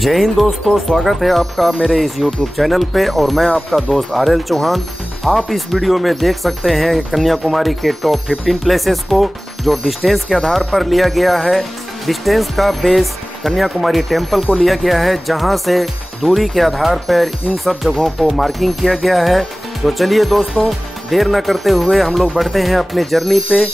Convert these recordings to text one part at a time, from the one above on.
जय हिंद दोस्तों, स्वागत है आपका मेरे इस YouTube चैनल पे और मैं आपका दोस्त आर एल चौहान। आप इस वीडियो में देख सकते हैं कन्याकुमारी के टॉप 15 प्लेसेस को, जो डिस्टेंस के आधार पर लिया गया है। डिस्टेंस का बेस कन्याकुमारी टेंपल को लिया गया है, जहाँ से दूरी के आधार पर इन सब जगहों को मार्किंग किया गया है। तो चलिए दोस्तों, देर न करते हुए हम लोग बढ़ते हैं अपने जर्नी पे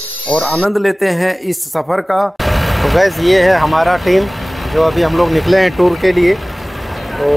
और आनंद लेते हैं इस सफ़र का। तो गैस ये है हमारा टीम जो अभी हम लोग निकले हैं टूर के लिए तो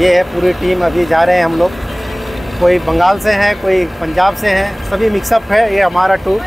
ये है पूरी टीम अभी जा रहे हैं हम लोग। कोई बंगाल से हैं कोई पंजाब से हैं सभी मिक्सअप है ये हमारा टूर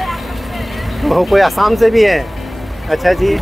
तो कोई आसाम से भी है। अच्छा जी।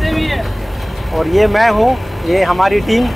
और ये मैं हूँ ये हमारी टीम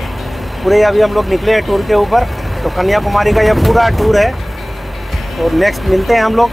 पूरे अभी हम लोग निकले हैं टूर के ऊपर तो कन्याकुमारी का ये पूरा टूर है। और नेक्स्ट मिलते हैं हम लोग।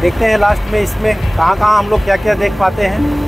देखते हैं लास्ट में इसमें कहाँ कहाँ हम लोग क्या क्या देख पाते हैं।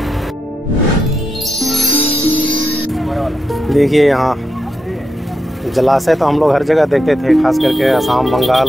देखिए यहाँ जलाशय तो हम लोग हर जगह देखते थे, खास करके असम, बंगाल,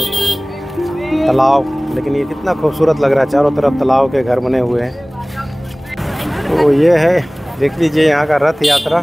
तालाब, लेकिन ये कितना खूबसूरत लग रहा है, चारों तरफ़ तालाब के घर बने हुए हैं। तो ये है, देख लीजिए यहाँ का रथ यात्रा।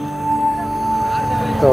तो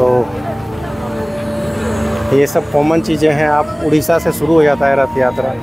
ये सब कॉमन चीज़ें हैं, आप उड़ीसा से शुरू हो जाता है रथ यात्रा।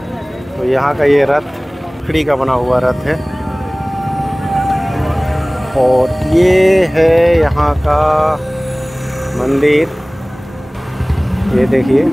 तो यहाँ का ये रथ लकड़ी का बना हुआ रथ है। और ये है यहाँ का मंदिर। ये देखिए।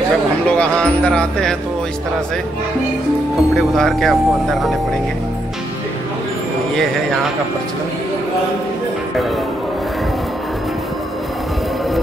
जब हम लोग यहाँ अंदर आते हैं तो इस तरह से कपड़े उतार के आपको अंदर आने पड़ेंगे। ये है यहाँ का प्रचलन।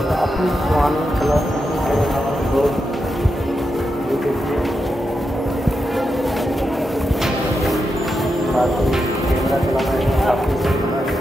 काफ़ी पुराने कलर कैमरा चलाना है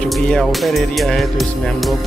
चूँकि ये आउटर एरिया है तो इसमें हम लोग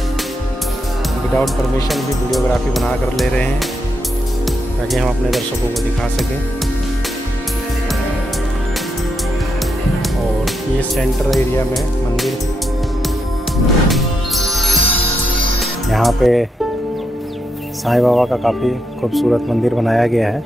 विदाउट परमिशन भी वीडियोग्राफी बना कर ले रहे हैं, ताकि हम अपने दर्शकों को दिखा सकें। और ये सेंटर एरिया में मंदिर। यहाँ पे साईं बाबा का काफ़ी खूबसूरत मंदिर बनाया गया है।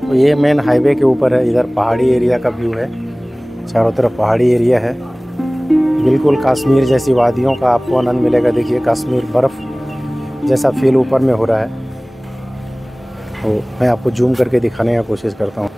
तो ये मेन हाईवे के ऊपर है, इधर पहाड़ी एरिया का व्यू है। चारों तरफ़ पहाड़ी एरिया है। बिल्कुल कश्मीर जैसी वादियों का आपको आनंद मिलेगा। देखिए, कश्मीर बर्फ़ जैसा फील ऊपर में हो रहा है। तो मैं आपको जूम करके दिखाने का कोशिश करता हूँ।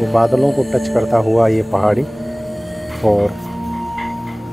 तो बादलों को टच करता हुआ ये पहाड़ी और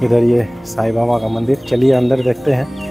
इधर ये साईं बाबा का मंदिर। चलिए अंदर देखते हैं।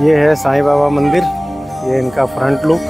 ये है साईं बाबा मंदिर, ये इनका फ्रंट लुक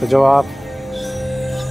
तो जब आप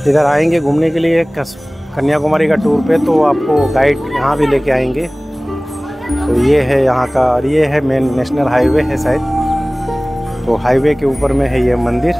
इधर आएँगे घूमने के लिए कन्याकुमारी का टूर पे तो आपको गाइड यहाँ भी लेके आएँगे। तो ये है यहाँ का, और ये है मेन नेशनल हाईवे है शायद। तो हाईवे के ऊपर में है ये मंदिर,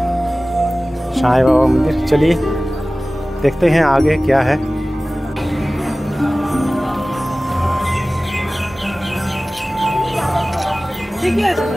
साईं बाबा मंदिर। चलिए, देखते हैं आगे क्या है। ठीक है।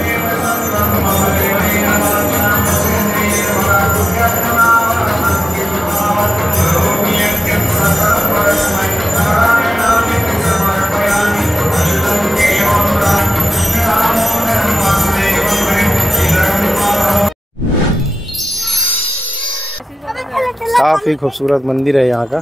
काफ़ी खूबसूरत मंदिर है यहाँ का।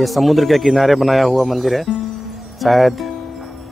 ये समुद्र के किनारे बनाया हुआ मंदिर है। शायद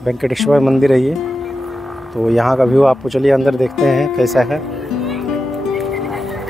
वेंकटेश्वर मंदिर है ये। तो यहाँ का व्यू आपको चलिए अंदर देखते हैं कैसा है।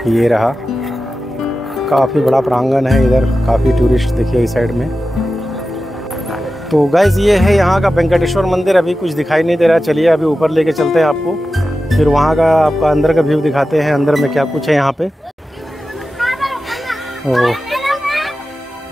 ये रहा। काफ़ी बड़ा प्रांगण है इधर। काफ़ी टूरिस्ट देखिए इस साइड में। तो गैस ये है यहाँ का वेंकटेश्वर मंदिर। अभी कुछ दिखाई नहीं दे रहा। चलिए अभी ऊपर लेके चलते हैं आपको। फिर वहाँ का आपका अंदर का व्यू दिखाते हैं। अंदर में क्या कुछ है यहाँ पे। ओ,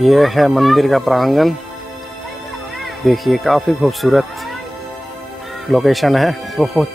ये है मंदिर का प्रांगण। देखिए, काफ़ी खूबसूरत लोकेशन है, बहुत।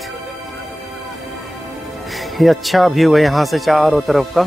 ये अच्छा व्यू है यहाँ से चारों तरफ़ का।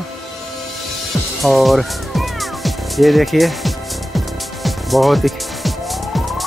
और ये देखिए, बहुत ही,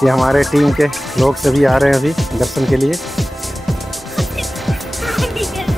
ये हमारे टीम के लोग सभी आ रहे हैं अभी दर्शन के लिए।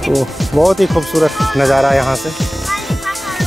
तो बहुत ही खूबसूरत नज़ारा यहाँ से।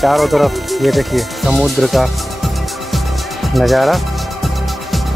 चारों तरफ़ ये देखिए, समुद्र का नज़ारा।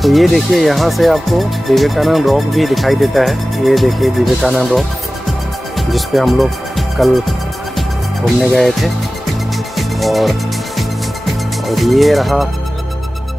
तो ये देखिए, यहाँ से आपको विवेकानंद रॉक भी दिखाई देता है। ये देखिए विवेकानंद रॉक, जिस पे हम लोग कल घूमने गए थे। और और ये रहा,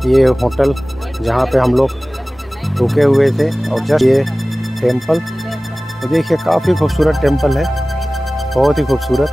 ये होटल जहाँ पे हम लोग रुके हुए थे। और जस्ट ये टेंपल तो देखिए काफ़ी खूबसूरत टेंपल है। बहुत ही खूबसूरत।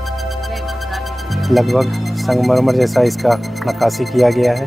लगभग संगमरमर जैसा इसका नक्काशी किया गया है।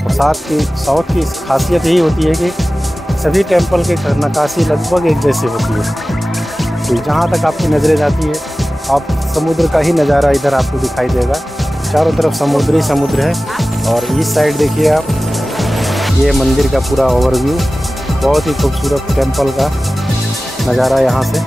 और साथ की साउथ की खासियत यही होती है कि सभी टेंपल के नक्काशी लगभग एक जैसे होती है। तो जहाँ तक आपकी नज़रें जाती है, आप समुद्र का ही नज़ारा इधर आपको दिखाई देगा। चारों तरफ़ समुद्र समुद्र है और इस साइड देखिए आप, ये मंदिर का पूरा ओवरव्यू बहुत ही खूबसूरत टेंपल का नज़ारा यहाँ से।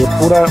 ये पूरा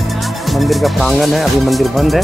मंदिर का प्रांगण है, अभी मंदिर बंद है,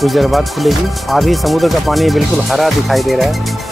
कुछ देर बाद खुलेगी। अभी समुद्र का पानी बिल्कुल हरा दिखाई दे रहा है।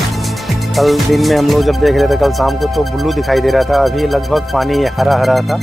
कल दिन में हम लोग जब देख रहे थे, कल शाम को तो ब्लू दिखाई दे रहा था। अभी लगभग पानी हरा हरा था।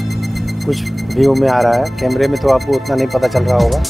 कुछ व्यू में आ रहा है। कैमरे में तो आपको उतना नहीं पता चल रहा होगा।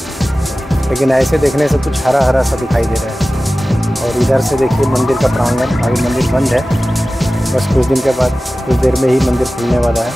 लेकिन ऐसे देखने से कुछ हरा हरा सा दिखाई दे रहा है। और इधर से देखिए मंदिर का प्रांगण। अभी मंदिर बंद है। बस कुछ दिन के बाद, कुछ देर में ही मंदिर खुलने वाला है।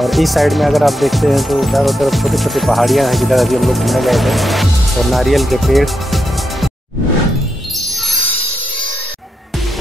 और इस साइड में अगर आप देखते हैं तो चारों तरफ़ छोटे छोटे पहाड़ियाँ हैं जिधर अभी हम लोग घूमने गए थे। और नारियल के पेड़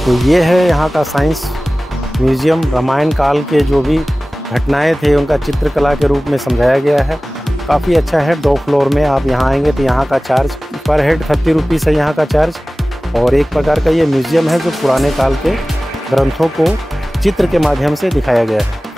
तो ये है यहाँ का साइंस म्यूज़ियम। रामायण काल के जो भी घटनाएँ थे, उनका चित्रकला के रूप में समझाया गया है। काफ़ी अच्छा है, दो फ्लोर में आप यहाँ आएँगे तो यहाँ का चार्ज, पर हेड थर्टी रुपीज़ है यहाँ का चार्ज। और एक प्रकार का ये म्यूज़ियम है जो पुराने काल के ग्रंथों को चित्र के माध्यम से दिखाया गया है।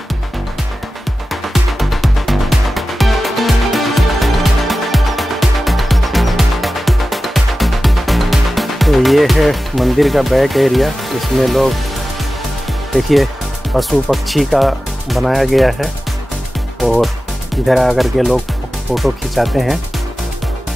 तो ये है मंदिर का बैक एरिया। इसमें लोग, देखिए, पशु पक्षी का बनाया गया है और इधर आकर के लोग फ़ोटो खिंचाते हैं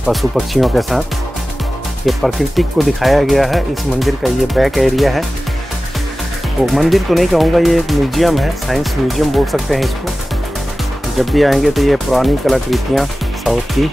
पशु पक्षियों के साथ। ये प्रकृति को दिखाया गया है। इस मंदिर का ये बैक एरिया है। वो तो मंदिर तो नहीं कहूँगा, ये एक म्यूज़ियम है, साइंस म्यूज़ियम बोल सकते हैं इसको। जब भी आएँगे तो ये पुरानी कलाकृतियाँ साउथ की,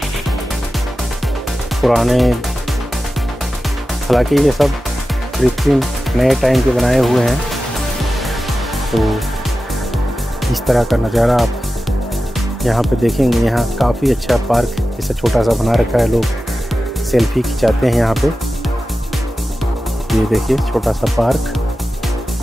पुराने हालाँकि ये सब कृत्रिम नए टाइम के बनाए हुए हैं तो इस तरह का नज़ारा आप यहाँ पे देखेंगे। यहाँ काफ़ी अच्छा पार्क जैसा छोटा सा बना रखा है, लोग सेल्फी खिंचाते हैं यहाँ पे। ये देखिए छोटा सा पार्क।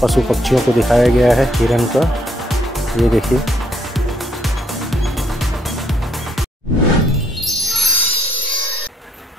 पशु पक्षियों को दिखाया गया है हिरन का। ये देखिए।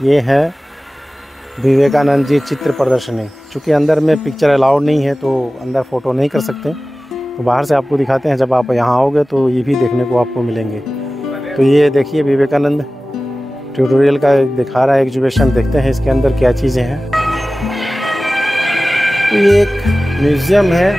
ये है विवेकानंद जी चित्र प्रदर्शनी। चूँकि अंदर में पिक्चर अलाउड नहीं है तो अंदर फ़ोटो नहीं कर सकते। तो बाहर से आपको दिखाते हैं, जब आप यहाँ आओगे तो ये भी देखने को आपको मिलेंगे। तो ये देखिए विवेकानंद। ट्यूटोरियल का एक दिखा रहा है एग्जीबिशन देखते हैं, इसके अंदर क्या चीज़ें हैं। तो ये एक म्यूज़ियम है।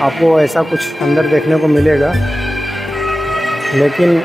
आपको ऐसा कुछ अंदर देखने को मिलेगा। लेकिन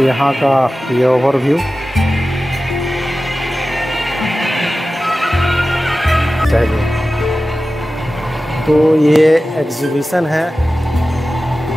यहाँ का ये ओवरव्यू चाहिए तो ये एग्जीबिशन है।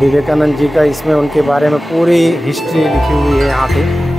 विवेकानंद जी का, इसमें उनके बारे में पूरी हिस्ट्री लिखी हुई है यहाँ पे।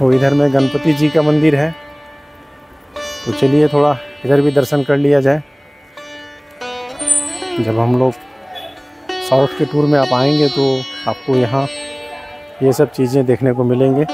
तो इधर में गणपति जी का मंदिर है। तो चलिए थोड़ा इधर भी दर्शन कर लिया जाए। जब हम लोग साउथ के टूर में आप आएँगे तो आपको यहाँ ये सब चीज़ें देखने को मिलेंगे।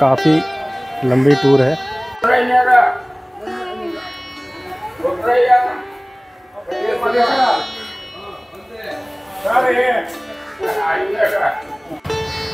काफ़ी लंबी टूर है।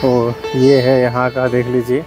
और ये है यहाँ का, देख लीजिए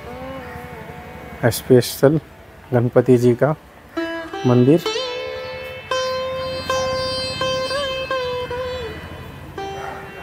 स्पेशल गणपति जी का मंदिर।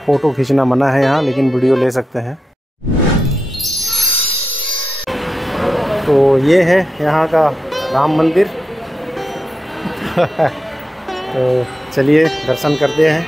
फ़ोटो खींचना मना है यहाँ, लेकिन वीडियो ले सकते हैं। तो ये है यहाँ का राम मंदिर। तो चलिए दर्शन करते हैं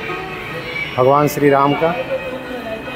भगवान श्री राम का।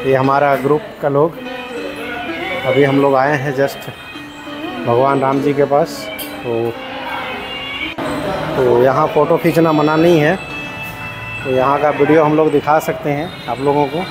ये हमारा ग्रुप का लोग। अभी हम लोग आए हैं जस्ट भगवान राम जी के पास। तो तो यहाँ फ़ोटो खींचना मना नहीं है। तो यहाँ का वीडियो हम लोग दिखा सकते हैं आप लोगों को।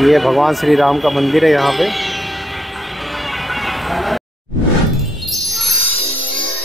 ये भगवान श्री राम का मंदिर है यहाँ पे।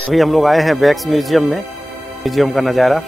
अभी हम लोग आए हैं बैक्स म्यूज़ियम में म्यूज़ियम का नज़ारा।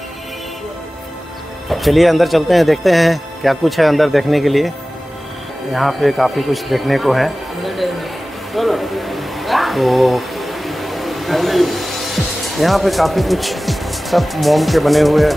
चलिए अंदर चलते हैं, देखते हैं क्या कुछ है अंदर देखने के लिए। यहाँ पे काफ़ी कुछ देखने को है। तो यहाँ पे काफ़ी कुछ सब मोम के बने हुए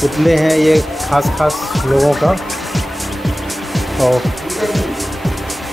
पुतले हैं ये खास खास लोगों का। और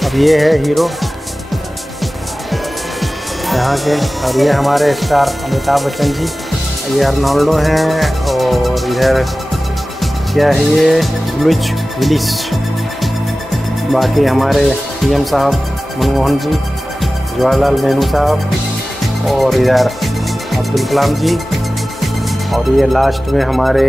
अब ये है हीरो। यहाँ के और ये हमारे स्टार अमिताभ बच्चन जी, ये अर्नाल्डो हैं और इधर क्या है ये? लुइच विलिस। बाकी हमारे पीएम साहब मनमोहन जी, जवाहरलाल नेहरू साहब और इधर अब्दुल कलाम जी। और ये लास्ट में हमारे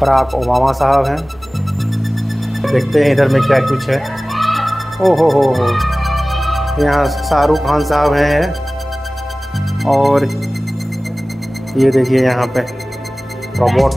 बराक ओबामा साहब हैं। देखते हैं इधर में क्या कुछ है। ओ हो हो हो। यहाँ शाहरुख खान साहब हैं। और ये देखिए यहाँ पे रोबोट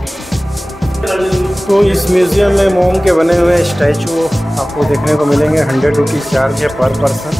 तो इस म्यूज़ियम में मोम के बने हुए स्टैचू आपको देखने को मिलेंगे हंड्रेड रुपीज़ चार्ज है पर पर्सन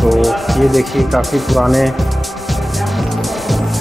तो ये देखिए काफ़ी पुराने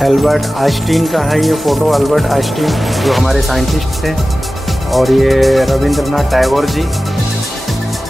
एल्बर्ट आइंस्टीन का है ये फ़ोटो अल्बर्ट आइस्टीन जो हमारे साइंटिस्ट थे। और ये रविंद्रनाथ टैगोर जी।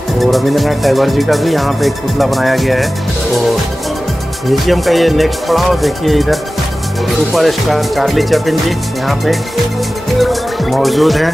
तो रविंद्रनाथ टैगोर जी का भी यहाँ पे एक पुतला बनाया गया है। तो म्यूज़ियम का ये नेक्स्ट पड़ाव, देखिए इधर। Super star Charlie Chaplin ji यहाँ पे मौजूद हैं।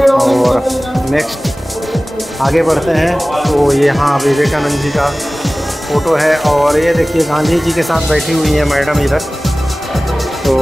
और नेक्स्ट आगे बढ़ते हैं। तो यहाँ विवेकानंद जी का फ़ोटो है और ये देखिए, गांधी जी के साथ बैठी हुई है मैडम इधर। तो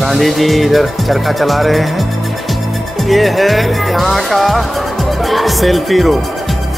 गांधी जी इधर चरखा चला रहे हैं। ये है यहाँ का सेल्फी रूम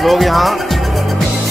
लोग यहाँ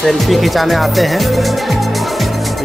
सेल्फी खिंचाने आते हैं।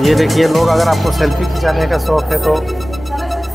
ये देखिए, लोग अगर आपको सेल्फी खिंचाने का शौक़ है तो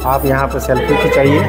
आप यहाँ पर सेल्फी खिंचाइए।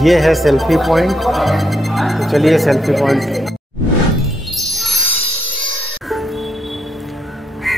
ये है सेल्फी पॉइंट तो चलिए सेल्फी पॉइंट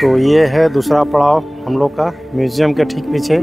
तो ये है दूसरा पड़ाव हम लोग का, म्यूज़ियम के ठीक पीछे।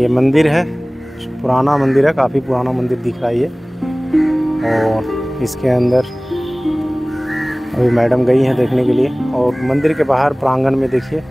ये मंदिर है, पुराना मंदिर है, काफ़ी पुराना मंदिर दिख रहा है ये। और इसके अंदर अभी मैडम गई हैं देखने के लिए। और मंदिर के बाहर प्रांगण में देखिए।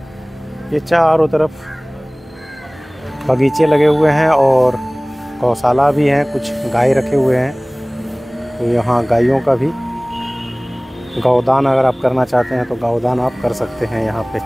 ये चारों तरफ़ बगीचे लगे हुए हैं और गौशाला भी हैं, कुछ गाय रखे हुए हैं। तो यहाँ गायों का भी गौदान अगर आप करना चाहते हैं तो गौदान आप कर सकते हैं यहाँ पे।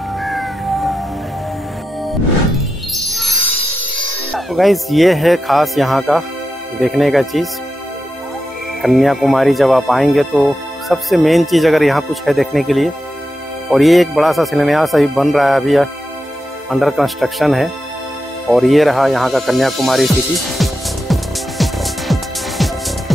तो गाइज़ ये है ख़ास यहाँ का देखने का चीज़। कन्याकुमारी जब आप आएँगे तो सबसे मेन चीज़ अगर यहाँ कुछ है देखने के लिए, और ये एक बड़ा सा शिलान्यास अभी बन रहा है अभी अंडर कंस्ट्रक्शन है और ये रहा यहाँ का कन्याकुमारी सिटी।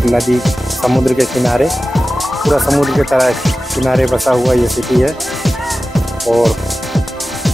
नदी समुद्र के किनारे, पूरा समुद्र के तरह किनारे बसा हुआ ये सिटी है। और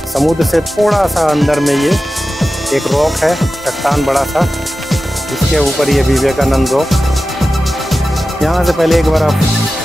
समुद्र से थोड़ा सा अंदर में ये एक रॉक है, चट्टान बड़ा सा, इसके ऊपर ये विवेकानंद रॉक। यहाँ से पहले एक बार आप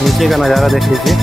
नीचे का नज़ारा देख लीजिए।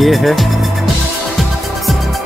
ये है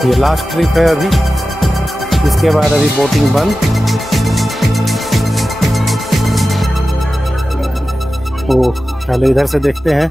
ये लास्ट ट्रिप है अभी। इसके बाद अभी बोटिंग बंद। तो पहले इधर से देखते हैं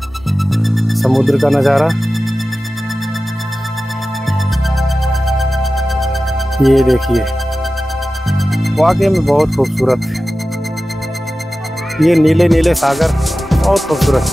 समुद्र का नज़ारा। ये देखिए, वाकई में बहुत खूबसूरत है। ये नीले नीले सागर, बहुत खूबसूरत।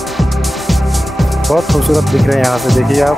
बहुत खूबसूरत दिख रहे हैं यहाँ से, देखिए आप।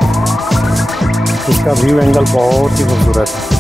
इसका व्यू एंगल बहुत ही खूबसूरत है।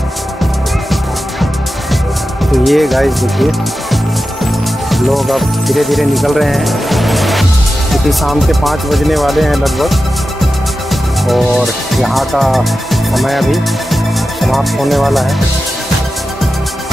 तो ये गाइस देखिए, लोग अब धीरे धीरे निकल रहे हैं। क्योंकि शाम के पाँच बजने वाले हैं लगभग। और यहाँ का समय अभी समाप्त होने वाला है।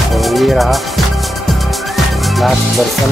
और ये रहा लास्ट दर्शन।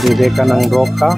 विवेकानंद रॉक का।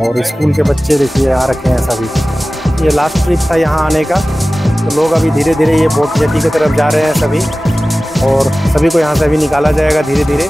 और स्कूल के बच्चे देखिए आ रखे हैं सभी। ये लास्ट ट्रिप था यहाँ आने का। तो लोग अभी धीरे धीरे ये बोट जेटी की तरफ़ जा रहे हैं सभी। और सभी को यहाँ से अभी निकाला जाएगा धीरे धीरे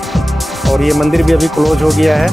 और ये मंदिर भी अभी क्लोज हो गया है।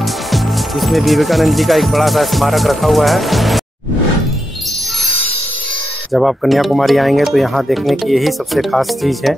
इसमें विवेकानंद जी का एक बड़ा सा स्मारक रखा हुआ है। जब आप कन्याकुमारी आएँगे तो यहाँ देखने की यही सबसे खास चीज़ है।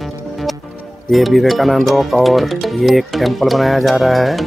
ये विवेकानंद रॉक और ये एक टेंपल बनाया जा रहा है।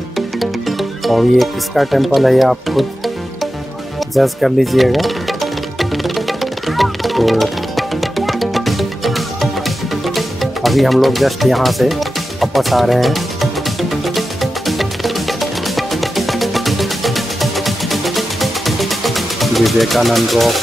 और ये किसका टेंपल है, ये आप खुद जज कर लीजिएगा। तो अभी हम लोग जस्ट यहाँ से वापस आ रहे हैं। विवेकानंद रॉक।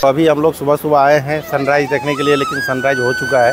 तो अभी हम लोग सुबह सुबह आए हैं सनराइज़ देखने के लिए, लेकिन सनराइज़ हो चुका है।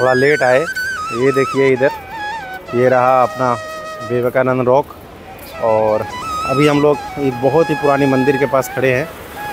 थोड़ा लेट आए। ये देखिए इधर। ये रहा अपना विवेकानंद रॉक और अभी हम लोग बहुत ही पुरानी मंदिर के पास खड़े हैं।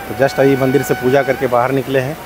तो जस्ट अभी मंदिर से पूजा करके बाहर निकले हैं।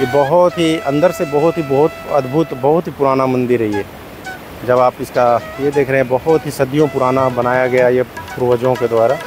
ये बहुत ही, अंदर से बहुत ही, बहुत अद्भुत, बहुत ही पुराना मंदिर है ये। जब आप इसका ये देख रहे हैं, बहुत ही सदियों पुराना बनाया गया ये पूर्वजों के द्वारा।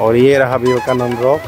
और ये रहा विवेकानंद रॉक।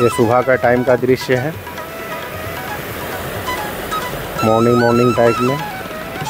ये सुबह का टाइम का दृश्य है। मॉर्निंग मॉर्निंग टाइप में।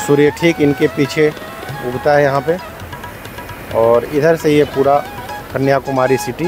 सूर्य ठीक इनके पीछे उगता है यहाँ पे। और इधर से ये पूरा कन्याकुमारी सिटी।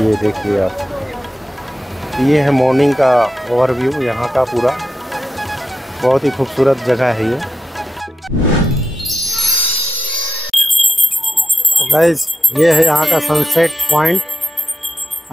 ये देखिए आप। ये है मॉर्निंग का ओवरव्यू यहाँ का पूरा। बहुत ही खूबसूरत जगह है ये। तो गाइस ये है यहाँ का सनसेट पॉइंट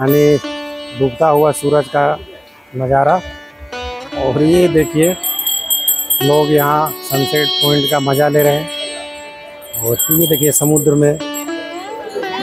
यानी डूबता हुआ सूरज का नज़ारा। और ये देखिए लोग यहाँ सनसेट पॉइंट का मज़ा ले रहे हैं। और ये देखिए समुद्र में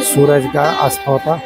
सूरज का अस्त होता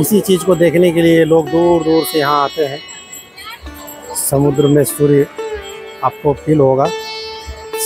इसी चीज़ को देखने के लिए लोग दूर दूर से यहाँ आते हैं। समुद्र में सूर्य आपको फील होगा।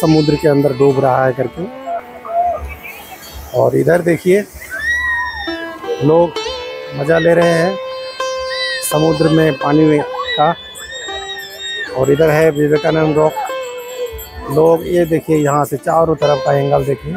समुद्र के अंदर डूब रहा है करके। और इधर देखिए लोग मज़ा ले रहे हैं। समुद्र में, पानी में का और इधर है विवेकानंद रॉक। लोग, ये देखिए, यहाँ से चारों तरफ़ का एंगल देखिए।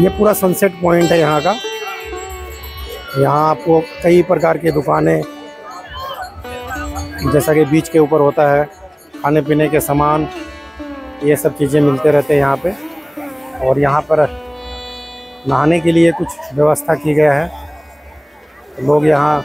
ये पूरा सनसेट पॉइंट है यहाँ का। यहाँ आपको कई प्रकार की दुकानें, जैसा कि बीच के ऊपर होता है खाने पीने के सामान, ये सब चीज़ें मिलते रहते हैं यहाँ पे। और यहाँ पर नहाने के लिए कुछ व्यवस्था की गया है। लोग यहाँ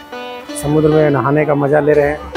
समुद्र में नहाने का मज़ा ले रहे हैं।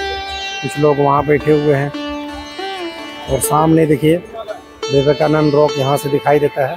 कुछ लोग वहाँ बैठे हुए हैं। और सामने देखिए, विवेकानंद रॉक यहाँ से दिखाई देता है।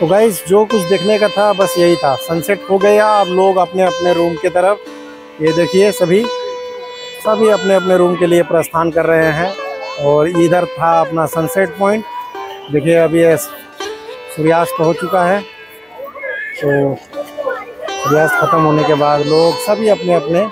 तो गाइज़ जो कुछ देखने का था, बस यही था। सनसेट हो गया, अब लोग अपने अपने रूम की तरफ़। ये देखिए, सभी सभी अपने अपने रूम के लिए प्रस्थान कर रहे हैं। और इधर था अपना सनसेट पॉइंट देखिए, अभी सूर्यास्त हो चुका है। तो सूर्यास्त ख़त्म होने के बाद लोग सभी अपने अपने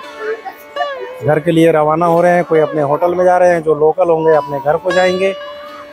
घर के लिए रवाना हो रहे हैं। कोई अपने होटल में जा रहे हैं, जो लोकल होंगे अपने घर को जाएँगे।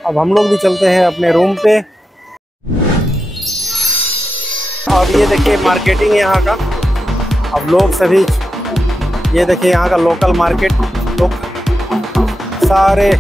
अब हम लोग भी चलते हैं अपने रूम पे। अब ये देखिए मार्केटिंग यहाँ का। अब लोग सभी, ये देखिए यहाँ का लोकल मार्केट लोग सारे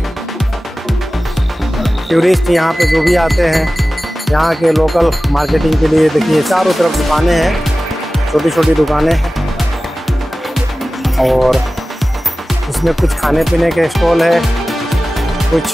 टूरिस्ट यहाँ पे जो भी आते हैं, यहाँ के लोकल मार्केटिंग के लिए देखिए चारों तरफ़ दुकानें हैं। छोटी छोटी दुकानें हैं। और इसमें कुछ खाने पीने के स्टॉल है, कुछ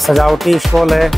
सजावटी स्टॉल है।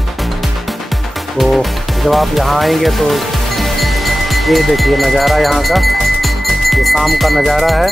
तो जब आप यहाँ आएँगे तो ये देखिए नज़ारा यहाँ का, ये शाम का नज़ारा है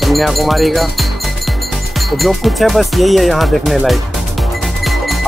कन्याकुमारी का। तो जो कुछ है बस यही है यहाँ देखने लायक।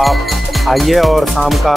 आप आइए और शाम का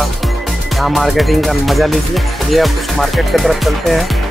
यहाँ मार्केटिंग का मज़ा लीजिए। ये अब कुछ मार्केट की तरफ़ चलते हैं।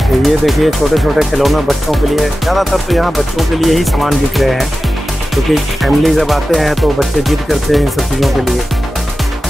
तो ये देखिए छोटे छोटे खिलौने बच्चों के लिए। ज़्यादातर तो यहाँ बच्चों के लिए ही सामान बिक रहे हैं। क्योंकि फैमिली जब आते हैं तो बच्चे जिद करते हैं इन सब चीज़ों के लिए।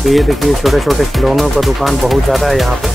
तो ये देखिए छोटे छोटे खिलौनों का दुकान बहुत ज़्यादा है यहाँ पे।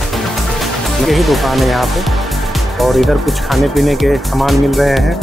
यही दुकान है यहाँ पे। और इधर कुछ खाने पीने के सामान मिल रहे हैं।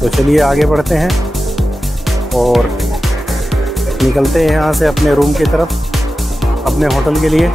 तो चलिए आगे बढ़ते हैं। और निकलते हैं यहाँ से अपने रूम की तरफ़। अपने होटल के लिए।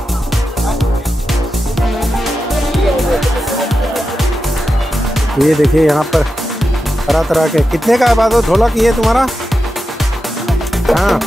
ये देखिए यहाँ पर तरह तरह के। कितने का है? बात ढोलक ये तुम्हारा? हाँ।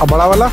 अब बड़ा वाला?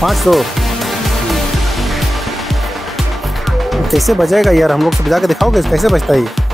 पाँच सौ। कैसे बजेगा यार? हम लोग से बजा के दिखाओगे? कैसे बजता है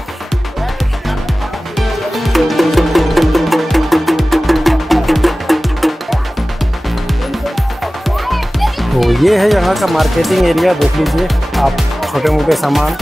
ये है यहाँ का मार्केटिंग एरिया देख लीजिए आप छोटे मोटे सामान।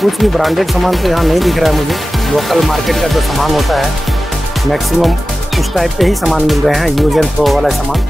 कुछ भी ब्रांडेड सामान तो यहाँ नहीं दिख रहा है मुझे। लोकल मार्केट का जो सामान होता है मैक्सिमम उस टाइप के ही सामान मिल रहे हैं यूज़ एंड थ्रो वाला सामान।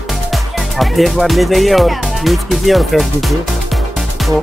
आप एक बार ले जाइए और यूज़ कीजिए और फेंक दीजिए। तो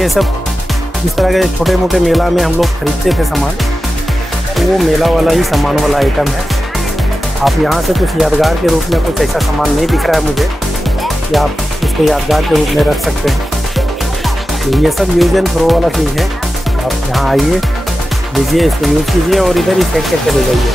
ये सब इस तरह के छोटे मोटे मेला में हम लोग खरीदते थे सामान तो वो मेला वाला ही सामान वाला आइटम है। आप यहाँ से कुछ यादगार के रूप में कुछ ऐसा सामान नहीं दिख रहा है मुझे। कि आप इसको यादगार के रूप में रख सकते हैं। तो ये सब यूज़ एंड प्रो वाला चीज़ है। आप यहाँ आइए, लीजिए, इसको यूज़ कीजिए और इधर ही फेंक कर चले जाइए।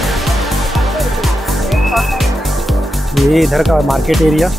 ये इधर का मार्केट एरिया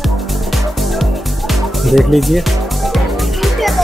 देख लीजिए।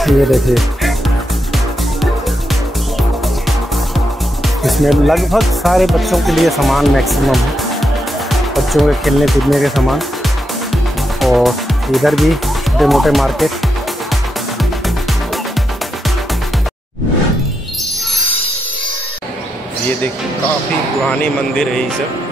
ये देखिए। इसमें लगभग सारे बच्चों के लिए सामान मैक्सिमम है। बच्चों के खेलने कूदने के सामान। और इधर भी छोटे मोटे मार्केट। ये देखिए, काफ़ी पुरानी मंदिर है ये सब।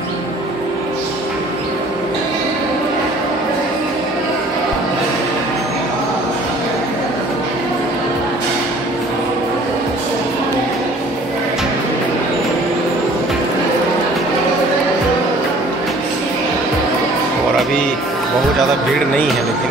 और अभी बहुत ज़्यादा भीड़ नहीं है, लेकिन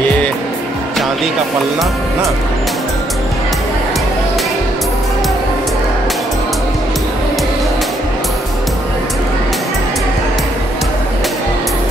ये चांदी का पलना ना।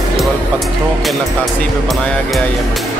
केवल पत्थरों के नक्काशी पे बनाया गया ये मंदिर।